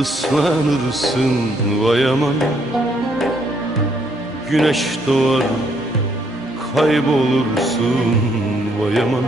ıslanırsın vay aman. Güneş doğar kaybolursun vay aman.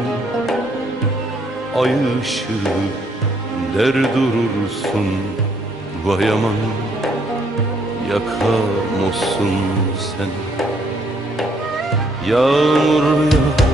Ay ışığı der durursun vay aman. Yakar mısın sen. Yağmur yağar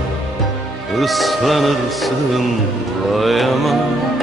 ıslanırsın vay aman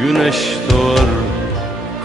Güneş doğar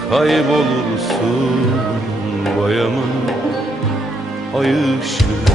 kaybolursun vay aman Ay ışığı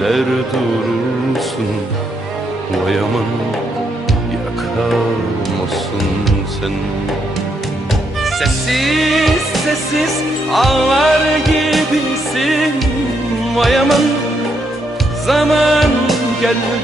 der durursun Yakar mısın sen. Sessiz sessiz ağlar gibisin Vay aman zaman geldi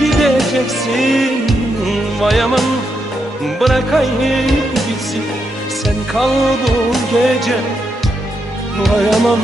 Gideceksin vay aman Bırakayım gitsin. Sen kal bu gece. Vay aman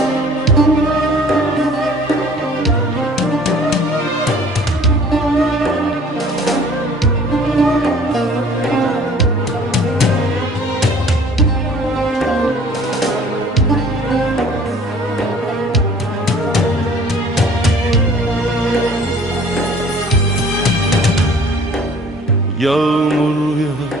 Yağmur yağar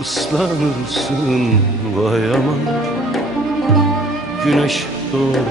ıslanırsın vay aman. Güneş doğar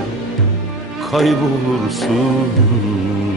kaybolursun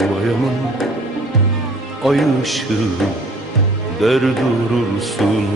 vay aman. Ay ışığı der durursun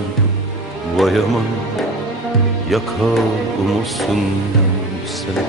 vay aman. Yakar sen.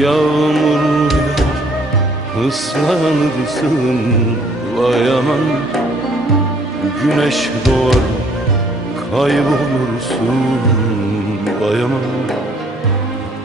Yağmur yağar ıslanırsın vay aman Güneş doğar kaybolursun. Vay aman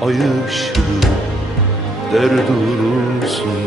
Ay ışığı der durursun.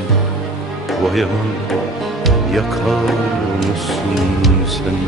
Vay Yakar mısın sen?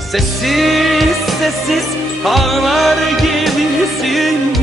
Sessiz sessiz ağlar gibisin.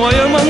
Vay aman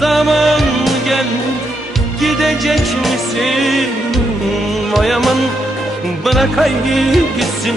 zaman geldi gidecek misin? Vay bırakayım gitsin.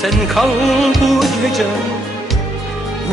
Sen kal bu gece.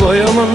Vay aman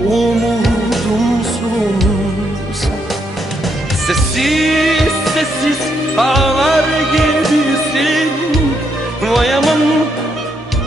umudumsun Sessiz sessiz ağlar gibisin. Vay aman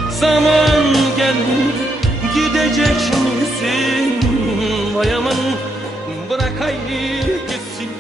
zaman geldi gidecek misin? Vay aman bırakayım gitsin.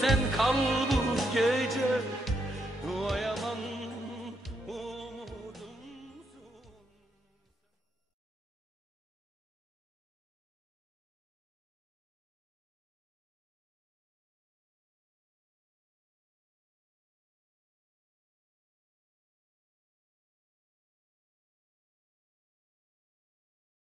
Sen kal bu